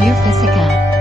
Geofísica. Então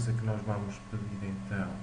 coisa que nós vamos pedir então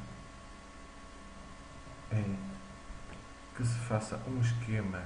é que se faça um esquema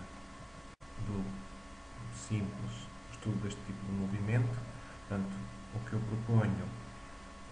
do simples estudo deste tipo de movimento. Portanto, o que eu proponho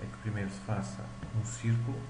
é que primeiro se faça um círculo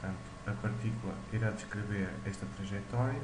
Portanto, a partícula irá descrever esta trajetória.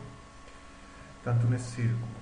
Portanto, nesse círculo,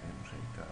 vemos então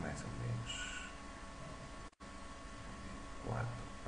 mais ou menos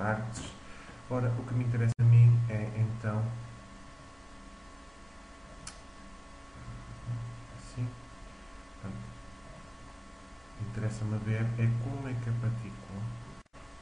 partes. Ora, o que me interessa a mim é então assim. Interessa-me ver é como é que a partícula,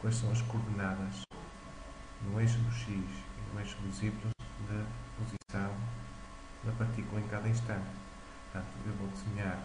quais são as coordenadas no eixo do x e no eixo dos y da posição da partícula em cada instante. Portanto, eu vou desenhar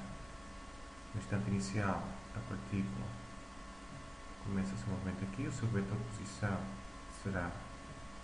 no instante inicial a partícula começa -se o movimento aqui, o seu vetor de posição será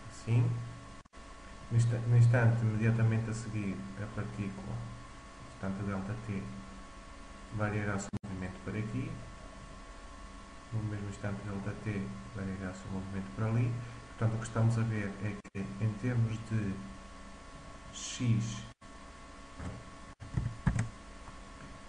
assim. No instante, no instante imediatamente a seguir, a partícula, portanto a delta t, variará o seu movimento para aqui. No mesmo instante, delta t variará o seu movimento para ali Portanto, o que estamos a ver é que, em termos de x,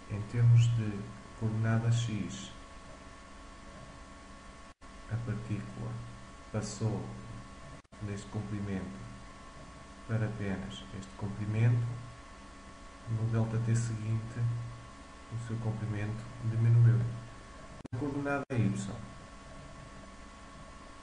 em termos de coordenada x, a partícula passou deste comprimento para apenas este comprimento, no ΔT seguinte, o seu comprimento diminuiu. A coordenada y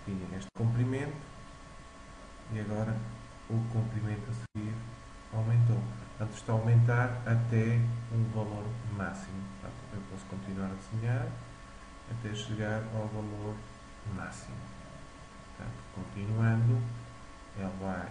tinha este comprimento e agora o comprimento a seguir aumentou. Portanto, está a aumentar até um valor máximo. Portanto, eu posso continuar a desenhar até chegar ao valor máximo. Portanto, continuando, ele vai,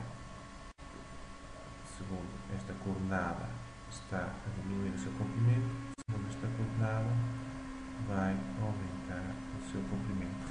segundo esta coordenada, está a diminuir o seu comprimento, segundo esta coordenada, vai aumentar o seu comprimento.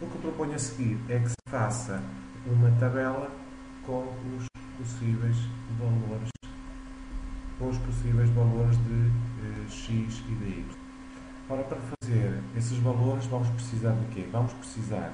O que proponho a seguir é que se faça uma tabela com os possíveis valores, com os possíveis valores de eh, x e de y. Ora, para esses valores, vamos precisar de quê? Vamos precisar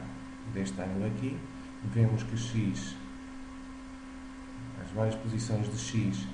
deste ângulo aqui. Vemos que x, as várias posições de x,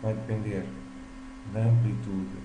vai depender da amplitude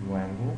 do ângulo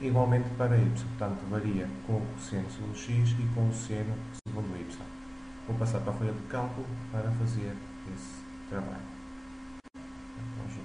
igualmente para y, portanto varia com o cosseno segundo x e com o seno segundo y. Vou passar para a folha de cálculo para fazer esse trabalho. Vamos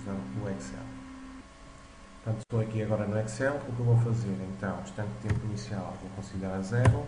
usar o Excel. Portanto, estou aqui agora no Excel. O que eu vou fazer então, de tempo inicial, vou considerar zero.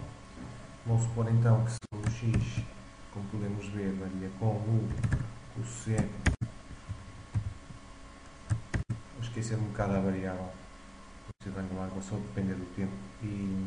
Vou supor então que segundo x, como podemos ver, varia com o cosseno. Vou esquecer um bocado a variável ser angular vai só depender do tempo e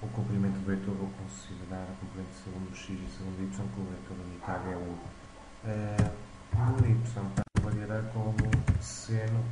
o comprimento do vetor vou considerar o comprimento segundo x e segundo y que o vetor unitário é 1. Uh, no y variará como seno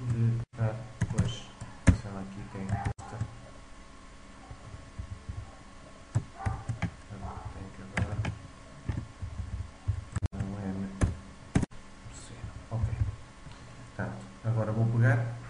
de a pois, sei aqui tem esta tem que agora não é seno ok portanto agora vou pegar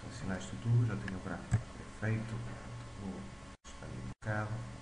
selecionar isto tudo, já tenho o gráfico feito, vou expandir um bocado.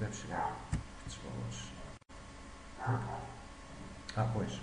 Deve chegar estes valores. Ah, pois,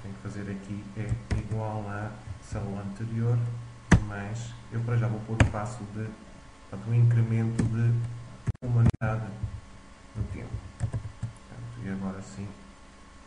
tenho que fazer aqui é igual à célula anterior, mas eu para já vou pôr o passo de Portanto, um incremento de humanidade no tempo. Portanto, e agora sim,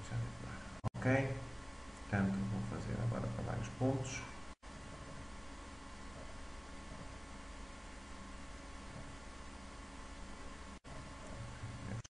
já deve dar. Ok? Portanto, vou fazer agora para vários pontos.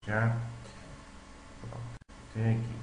Já. Até aqui.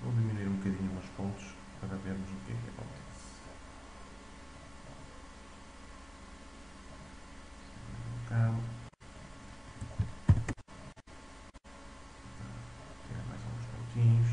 Vou diminuir um bocadinho os pontos para vermos o que é que acontece. Cabo. Tirar mais alguns pontinhos.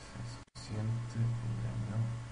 Se é suficiente, ainda não.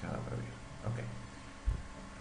Já dá para ver. Ok.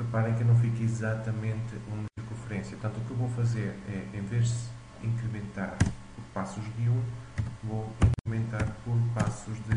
Reparem que eu não fica exatamente uma circunferência. Portanto, o que eu vou fazer é, em vez de incrementar por passos de 1, vou incrementar por passos de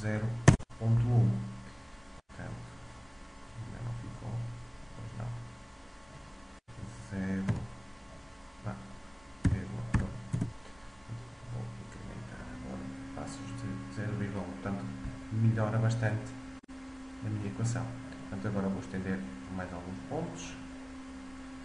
0.1. Portanto, ainda não ficou. Pois não. 0. Não. 0. Vou incrementar agora passos de 0,1. Portanto, melhora bastante a minha equação. Portanto, agora vou estender mais alguns pontos.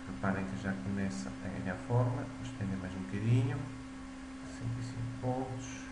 Reparem que já começa a ganhar forma. Vou estender mais um bocadinho. 105 pontos.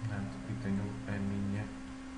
Portanto, e tenho a minha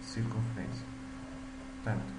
circunferência. Portanto,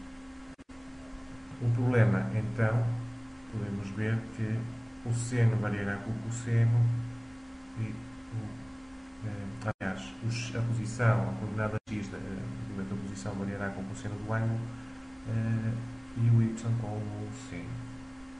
o problema, então, podemos ver que o seno variará com o cosseno e posição, a coordenada x da, da posição variará com o cosseno do ângulo eh, e o y com o seno.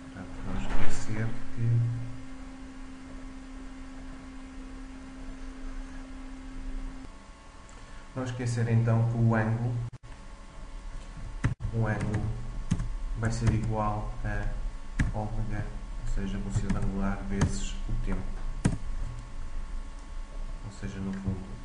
Portanto, esquecer que não esquecer então que o ângulo o ângulo vai ser igual a ômega, ou seja, velocidade angular vezes o tempo. Ou seja, no fundo,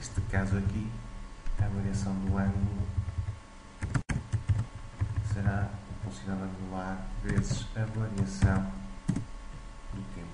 neste caso aqui, a variação do ângulo será a velocidade angular vezes a variação do tempo.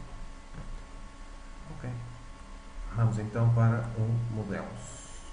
Ok. Vamos então para um modelos.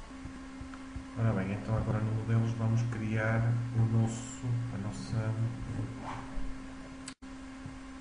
Ora bem, então agora no modelos vamos criar o nosso, a nossa,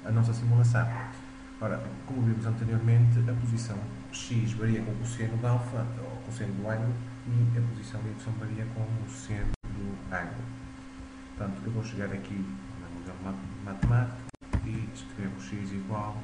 a nossa simulação. Ora, como vimos anteriormente, a posição x varia com o cosseno de alfa, ou cosseno do ângulo, e a posição y varia com o seno do ângulo. Portanto, eu vou chegar aqui no modelo matemático e escrevo x igual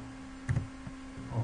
a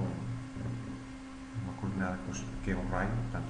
uma coordenada que é um raio, portanto,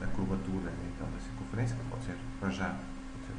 é a curvatura então, da circunferência, que pode ser para já, pode, ser,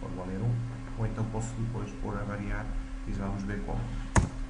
pode valer 1, ou então posso depois pôr a variar e vamos ver como.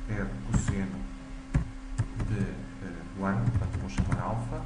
R cosseno de, uh, do ângulo, portanto vou chamar alfa,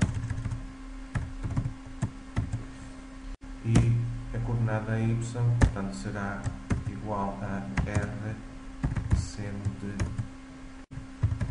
e a coordenada y, portanto será igual a R seno de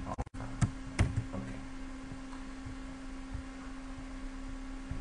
alfa. Ok.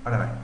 Ora bem,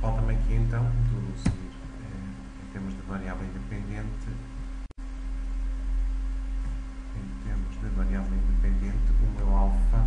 falta-me aqui então introduzir eh, em termos de variável independente, em termos de variável independente, o meu alfa,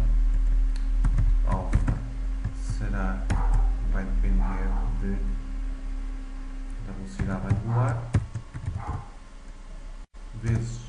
alfa será, vai depender de, da velocidade angular vezes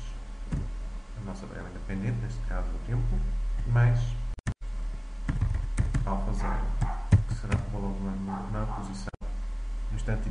a nossa variável independente, neste caso o tempo, mais alfa zero que será o valor do ângulo na posição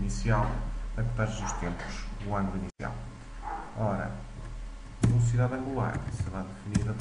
inicial da cotagem dos tempos, o ângulo inicial. Ora, a velocidade angular será definida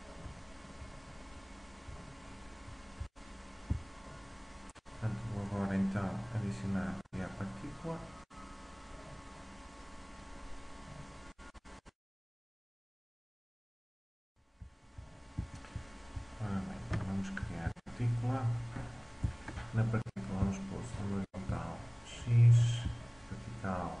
na partícula vamos pôr o horizontal x, vertical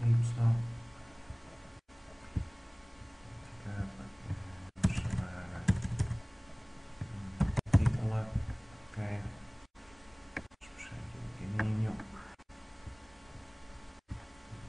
y, vamos chamar partícula, ok, vamos puxar aqui um bocadinho,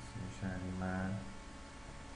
se deixar animar,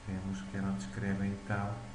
temos que ela descreve então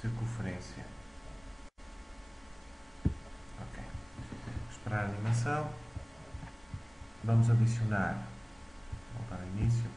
circunferência. Ok. Esperar a animação. Vamos adicionar, voltar ao início.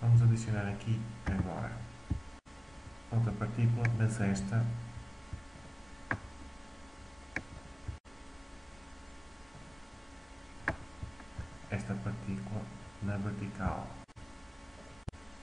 Vamos adicionar aqui agora outra partícula, mas esta esta partícula na vertical.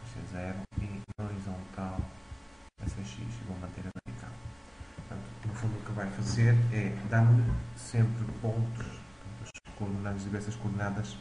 X0 vai fazer é dar-me sempre pontos, as coordenadas, diversas coordenadas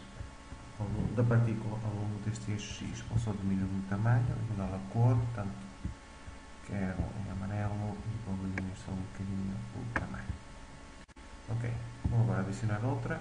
da partícula ao longo deste eixo x, só domínio do tamanho, mudar a cor, portanto quero em amarelo e vou diminuir só um bocadinho o tamanho. Ok, vou agora adicionar outra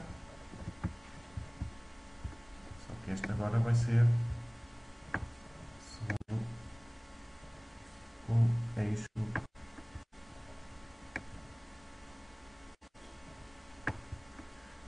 este agora vai ser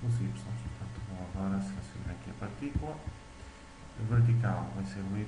dos y. Portanto, vou agora selecionar aqui a partícula. Vertical vai ser o y,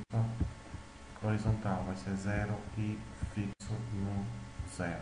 horizontal vai ser 0 e fixo no 0.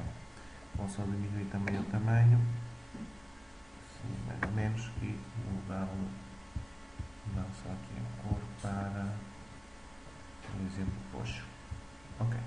Vou só diminuir também o tamanho, sim, mais ou menos, e mudá-lo não só aqui a cor para, por exemplo, roxo. Ok.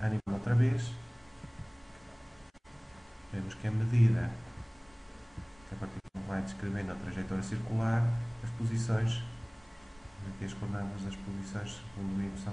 Animo outra vez. Vemos que a medida que a partícula vai descrevendo a trajetória circular, as posições, aqui as coordenadas das posições segundo y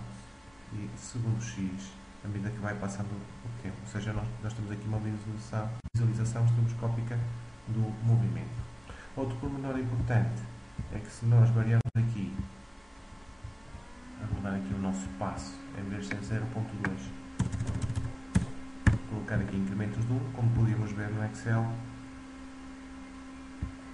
e segundo x, à medida que vai passando o tempo. Ou seja, nós, nós temos aqui uma visualização, visualização estroboscópica do movimento. Outro pormenor importante é que se nós variarmos aqui, a mudar aqui o nosso passo, em vez de ser 0.2, colocar aqui incrementos de 1, como podíamos ver no Excel,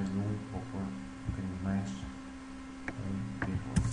de 1, vou pôr um bocadinho mais, 1,5,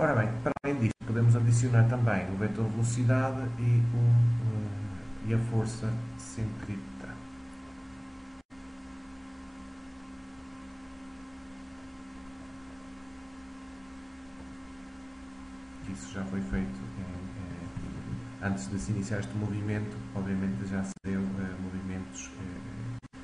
Ora bem, para além disto, podemos adicionar também o vetor velocidade e, o, uh, e a força centrípeta. Isso já foi feito em, antes de se iniciar este movimento, obviamente já se deu uh, movimentos uh,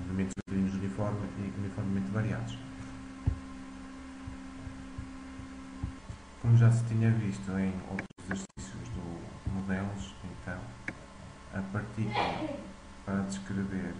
movimentos uniforme uniformemente variados. Como já se tinha visto em outros exercícios do modelos, então a partícula para descrever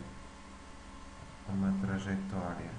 uma trajetória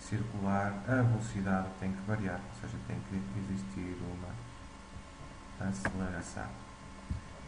circular, a velocidade tem que variar, ou seja, tem que existir uma aceleração.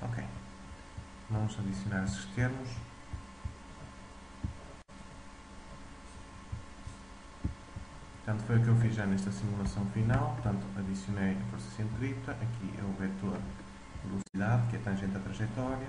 Ok. Vamos adicionar esses termos. Portanto, foi o que eu fiz já nesta simulação final. Portanto, adicionei a força centrípeta, aqui é o vetor velocidade, que é tangente à trajetória.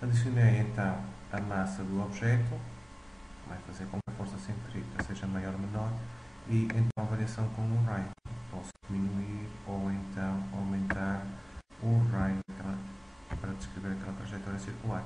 Adicionei então a massa do objeto, vai fazer com que a força centrípeta seja maior ou menor e então a variação com o raio. Posso diminuir ou então aumentar o raio para descrever aquela trajetória circular.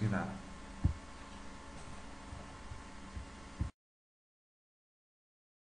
Velocidade.